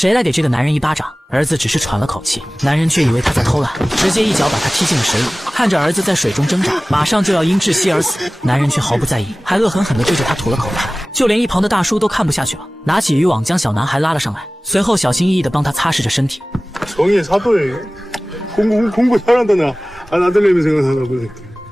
谁来给这个男人一巴掌？儿子只是喘了口气，男人却以为他在偷懒，直接一脚把他踢进了水里。看着儿子在水中挣扎，马上就要因窒息而死，男人却毫不在意，还恶狠狠地对着他吐了口痰。就连一旁的大叔都看不下去了，拿起渔网将小男孩拉了上来，随后小心翼翼地帮他擦拭着身体。정의사도예요공부공부잘한다나아나들내면생각하나보세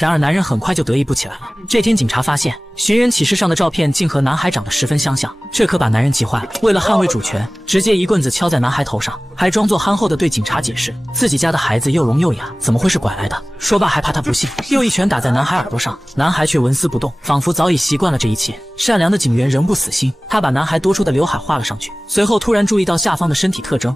然而男人很快就得意不起来了。这天，警察发现寻人启事上的照片竟和男孩长得十分相像，这可把男人急坏了。为了捍卫主权，直接一棍子敲在男孩头上，还装作憨厚的对警察解释自己家的孩子又聋又哑，怎么会是拐来的？说罢还怕他不信，又一拳打在男孩耳朵上，男孩却纹丝不动，仿佛早已习惯了这一切。善良的警员仍不死心，他把男孩多出的刘海画了上去，随后突然注意到下方的身体特征，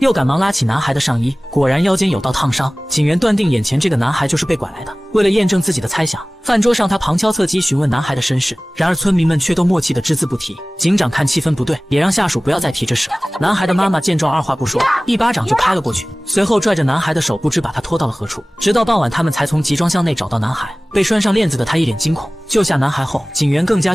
又赶忙拉起男孩的上衣，果然腰间有道烫伤。警员断定眼前这个男孩就是被拐来的。为了验证自己的猜想，饭桌上他旁敲侧击询问男孩的身世，然而村民们却都默契的只字不提。警长看气氛不对，也让下属不要再提这事了。男孩的妈妈见状，二话不说，一巴掌就拍了过去，随后拽着男孩的手，不知把他拖到了何处。直到傍晚，他们才从集装箱内找到男孩。被拴上链子的他一脸惊恐。救下男孩后，警员更加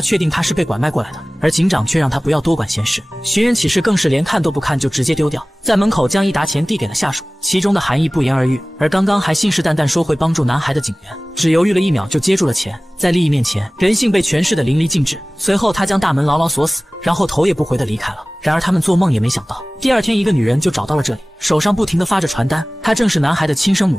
确定他是被拐卖过来的，而警长却让他不要多管闲事。寻人启事更是连看都不看就直接丢掉，在门口将一沓钱递给了下属，其中的含义不言而喻。而刚刚还信誓旦旦说会帮助男孩的警员，只犹豫了一秒就接住了钱。在利益面前，人性被诠释的淋漓尽致。随后，他将大门牢牢锁死，然后头也不回的离开了。然而，他们做梦也没想到，第二天一个女人就找到了这里，手上不停的发着传单。她正是男孩的亲生母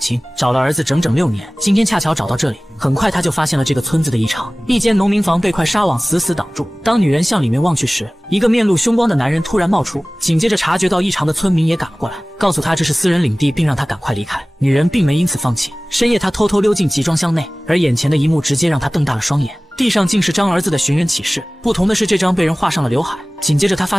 亲，找了儿子整整六年，今天恰巧找到这里。很快，她就发现了这个村子的异常，一间农民房被块纱网死死挡住。当女人向里面望去时，一个面露凶光的男人突然冒出，紧接着察觉到异常的村民也赶了过来，告诉她这是私人领地，并让她赶快离开。女人并没因此放弃，深夜她偷偷溜进集装箱内，而眼前的一幕直接让她瞪大了双眼。地上竟是张儿子的寻人启事，不同的是这张被人画上了刘海。紧接着，他发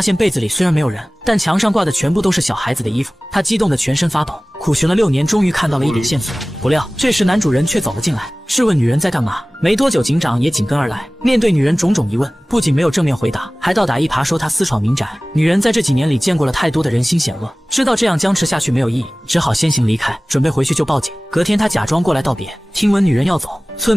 现被子里虽然没有人，但墙上挂的全部都是小孩子的衣服。他激动的全身发抖，苦寻了六年，终于看到了一点线索。不料，这时男主人却走了进来，质问女人在干嘛。没多久，警长也紧跟而来，面对女人种种疑问，不仅没有正面回答，还倒打一耙说他私闯民宅。女人在这几年里见过了太多的人心险恶，知道这样僵持下去没有意义，只好先行离开，准备回去就报警。隔天，他假装过来道别，听闻女人要走，村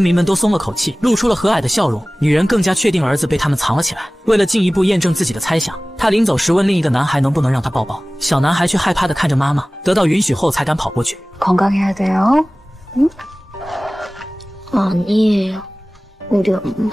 民们都松了口气，露出了和蔼的笑容。女人更加确定儿子被他们藏了起来。为了进一步验证自己的猜想，她临走时问另一个男孩能不能让他抱抱。小男孩却害怕的看着妈妈，得到允许后才敢跑过去。건강해야돼요응아니에요우리엄마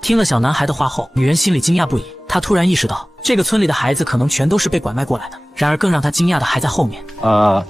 听了小男孩的话后，女人心里惊讶不已。她突然意识到，这个村里的孩子可能全都是被拐卖过来的。然而，更让她惊讶的还在后面。 아,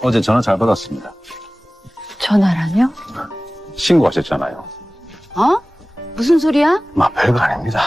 어제 전화 잘 받았습니다. 전화라뇨? 신고하셨잖아요. 어? 무슨 소리야? 마, 별거 아닙니다.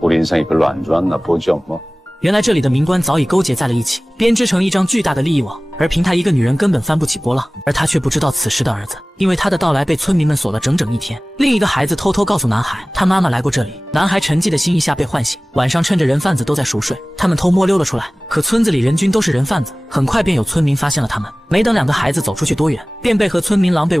屋顶上有个软砖的不旧房，原来这里的民官早已勾结在了一起，编织成一张巨大的利益网。而凭她一个女人根本翻不起波浪。而她却不知道此时的儿子，因为他的到来被村民们锁了整整一天。另一个孩子偷偷告诉男孩，他妈妈来过这里。男孩沉寂的心一下被唤醒。晚上趁着人贩子都在熟睡，他们偷摸溜了出来。可村子里人均都是人贩子，很快便有村民发现了他们。没等两个孩子走出去多远，便被和村民狼狈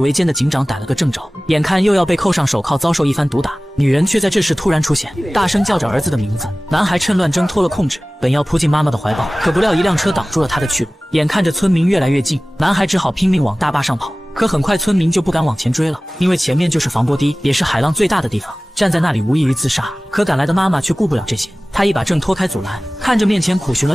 为奸的警长逮了个正着。眼看又要被扣上手铐，遭受一番毒打，女人却在这时突然出现，大声叫着儿子的名字。男孩趁乱挣脱了控制，本要扑进妈妈的怀抱，可不料一辆车挡住了他的去路。眼看着村民越来越近，男孩只好拼命往大坝上跑。可很快村民就不敢往前追了，因为前面就是防波堤，也是海浪最大的地方。站在那里无异于自杀。可赶来的妈妈却顾不了这些，她一把挣脱开阻拦，看着面前苦寻了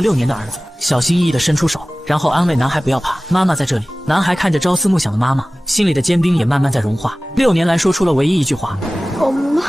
六年的儿子，小心翼翼地伸出手，然后安慰男孩不要怕，妈妈在这里。男孩看着朝思暮想的妈妈，心里的坚冰也慢慢在融化。六年来说出了唯一一句话。엄마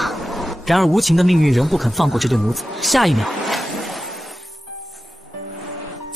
然而无情的命运仍不肯放过这对母子。下一秒，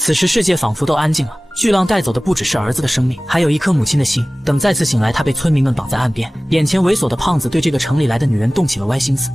此时世界仿佛都安静了。巨浪带走的不只是儿子的生命，还有一颗母亲的心。等再次醒来，他被村民们绑在岸边。眼前猥琐的胖子对这个城里来的女人动起了歪心思。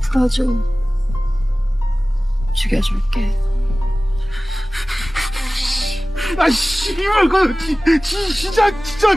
풀어줘 죽여줄게 아 씨발 그 지, 지, 진짜 진짜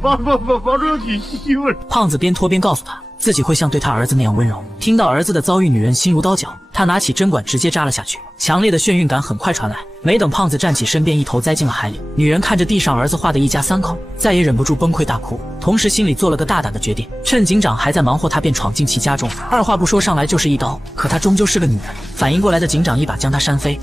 말말말말하지 씨발 胖子边拖边告诉他，自己会像对他儿子那样温柔。听到儿子的遭遇，女人心如刀绞，她拿起针管直接扎了下去。强烈的眩晕感很快传来， 没等胖子站起身，便一头栽进了海里。女人看着地上儿子画的一家三口，再也忍不住崩溃大哭，同时心里做了个大胆的决定，趁警长还在忙活，她便闯进其家中，二话不说上来就是一刀。可她终究是个女人，反应过来的警长一把将她扇飞，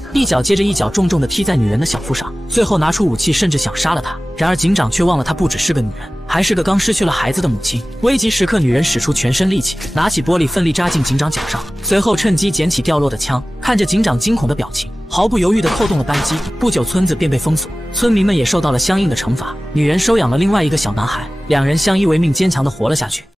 一脚接着一脚重重的踢在女人的小腹上。最后拿出武器，甚至想杀了她。然而警长却忘了，她不只是个女人，还是个刚失去了孩子的母亲。危急时刻，女人使出全身力气，拿起玻璃奋力扎进警长脚上，随后趁机捡起掉落的枪。看着警长惊恐的表情，毫不犹豫地扣动了扳机。不久，村子便被封锁，村民们也受到了相应的惩罚。女人收养了另外一个小男孩，两人相依为命，坚强地活了下去。